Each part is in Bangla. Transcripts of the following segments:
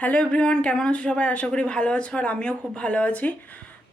হ্যালো এভরিওয়ান কেমন আছো সবাই? আশা করি ভালো আছো আর আমিও খুব ভালো আছি।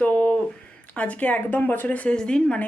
তো আজকে একদম বছরের শেষ দিন মানে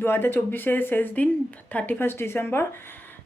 দু হাজার চব্বিশের শেষ দিন থার্টি ফার্স্ট ডিসেম্বর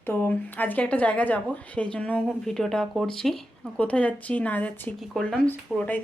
তো আজকে একটা জায়গা যাব, সেই জন্য ভিডিওটা করছি। কোথায় যাচ্ছি, না যাচ্ছি, কি করলাম পুরোটাই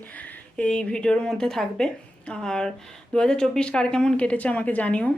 এই ভিডিওর মধ্যে থাকবে। আর দু হাজার চব্বিশ কার কেমন কেটেছে আমাকে জানিও।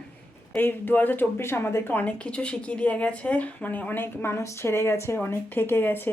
এই দু হাজার চব্বিশ আমাদেরকে অনেক কিছু শিখিয়ে দিয়ে গেছে মানে অনেক মানুষ ছেড়ে গেছে, অনেক থেকে গেছে,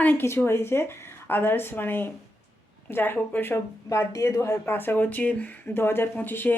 অনেক কিছু হয়েছে। আদার্স মানে যাই হোক ওইসব বাদ দিয়ে দু আশা করছি দু হাজার পঁচিশে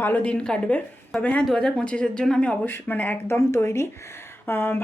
ভালো দিন কাটবে। তবে হ্যাঁ দু হাজার পঁচিশের জন্য আমি অবশ্য মানে একদম তৈরি।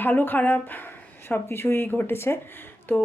ভালো, খারাপ সব কিছুই ঘটেছে। তো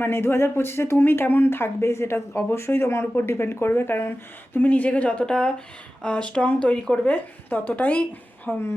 মানে দু হাজার পঁচিশে তুমি কেমন থাকবে সেটা অবশ্যই তোমার উপর ডিপেন্ড করবে। কারণ তুমি নিজেকে যতটা স্ট্রং তৈরি করবে, ততটাই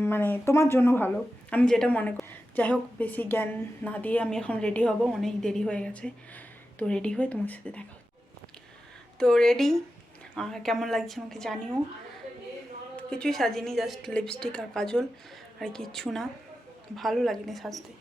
মানে তোমার জন্য ভালো। আমি যেটা মনে করি যাই হোক, বেশি জ্ঞান না দিয়ে আমি এখন রেডি হব। অনেক দেরি হয়ে গেছে। তো রেডি হয়ে তোমার সাথে দেখা তো রেডি আর কেমন লাগছে আমাকে জানিও। কিছুই সাজিনি জাস্ট লিপস্টিক আর কাজল। আর কিচ্ছু না। ভালো লাগেনি সাজতে।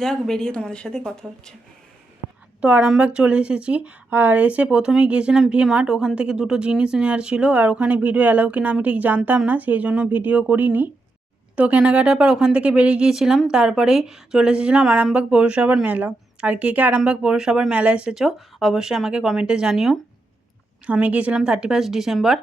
যাই হোক, বেরিয়ে তোমাদের সাথে কথা হচ্ছে। তো আরামবাগ চলে এসেছি। আর এসে প্রথমে গিয়েছিলাম ভি মার্ট ওখান থেকে দুটো জিনিস নেওয়ার ছিল আর ওখানে ভিডিও অ্যালাউ কিনা আমি ঠিক জানতাম না, সেই জন্য ভিডিও করিনি। তো কেনাকাটার পর ওখান থেকে বেরিয়ে গিয়েছিলাম তারপরেই চলে এসেছিলাম আরামবাগ পৌরসভার মেলা। আর কে কে আরামবাগ পৌরসভার মেলা এসেছ অবশ্যই আমাকে কমেন্টে জানিও। আমি গিয়েছিলাম থার্টি ফার্স্ট ডিসেম্বর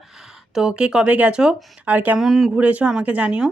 তো কে কবে গেছো আর কেমন ঘুরেছো আমাকে জানিও।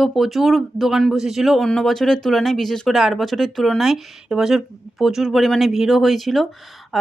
তো প্রচুর দোকান বসেছিল। অন্য বছরের তুলনায়, বিশেষ করে আর বছরের তুলনায় এবছর প্রচুর পরিমাণে ভিড়ও হয়েছিল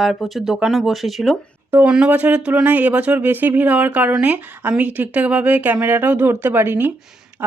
আর প্রচুর দোকানও বসেছিল। তো অন্য বছরের তুলনায় এবছর বেশি ভিড় হওয়ার কারণে আমি ঠিকঠাকভাবে ক্যামেরাটাও ধরতে পারিনি।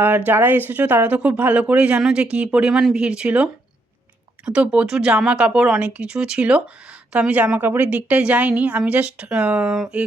আর যারা এসেছ তারা তো খুব ভালো করেই জানো যে কী পরিমাণ ভিড় ছিল। তো প্রচুর জামা কাপড় অনেক কিছু ছিল। তো আমি জামা কাপড়ের দিকটায় যাইনি। আমি জাস্ট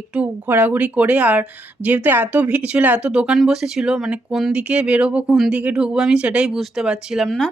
একটু ঘোরাঘুরি করে আর যেহেতু এত ভিড় ছিল, এত দোকান বসেছিল মানে কোন দিকে বেরোবো, কোন দিকে ঢুকবো আমি সেটাই বুঝতে পারছিলাম না।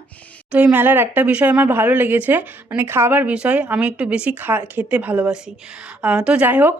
তো এই মেলার একটা বিষয় আমার ভালো লেগেছে মানে খাবার বিষয় আমি একটু বেশি খা, খেতে ভালোবাসি। তো যাই হোক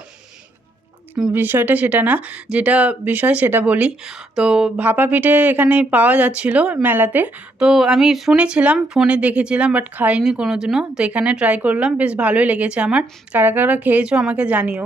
বিষয়টা সেটা না, যেটা বিষয় সেটা বলি। তো ভাপা পিঠে এখানে পাওয়া যাচ্ছিল মেলাতে। তো আমি শুনেছিলাম, ফোনে দেখেছিলাম বাট খাইনি কোনো দিনও তো এখানে ট্রাই করলাম, বেশ ভালোই লেগেছে আমার। কারা কারা খেয়েছো আমাকে জানিও।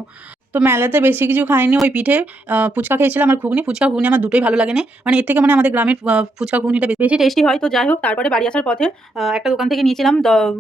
তো মেলাতে বেশি কিছু খাইনি। ওই পিঠে ফুচকা খেয়েছিলাম আর ঘুগনি। ফুচকা ঘুগনি আমার দুটোই ভালো লাগে না মানে এর থেকে মানে আমাদের গ্রামের ফুচকা ঘুগনিটা বেশি টেস্টি হয়। তো যাই হোক, তারপরে বাড়ি আসার পথে একটা দোকান থেকে নিয়েছিলাম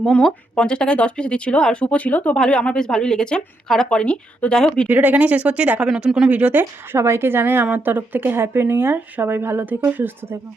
মোমো। পঞ্চাশ টাকায় দশ পিস দিচ্ছিল আর সুপো ছিল। তো ভালোই, আমার বেশ ভালোই লেগেছে। খারাপ করেনি। তো যাই হোক, ভিডিওটা এখানেই শেষ করছি। দেখাবে নতুন কোনো ভিডিওতে। সবাইকে জানাই আমার তরফ থেকে হ্যাপি নিউ ইয়ার সবাই ভালো থেকো, সুস্থ থেকো।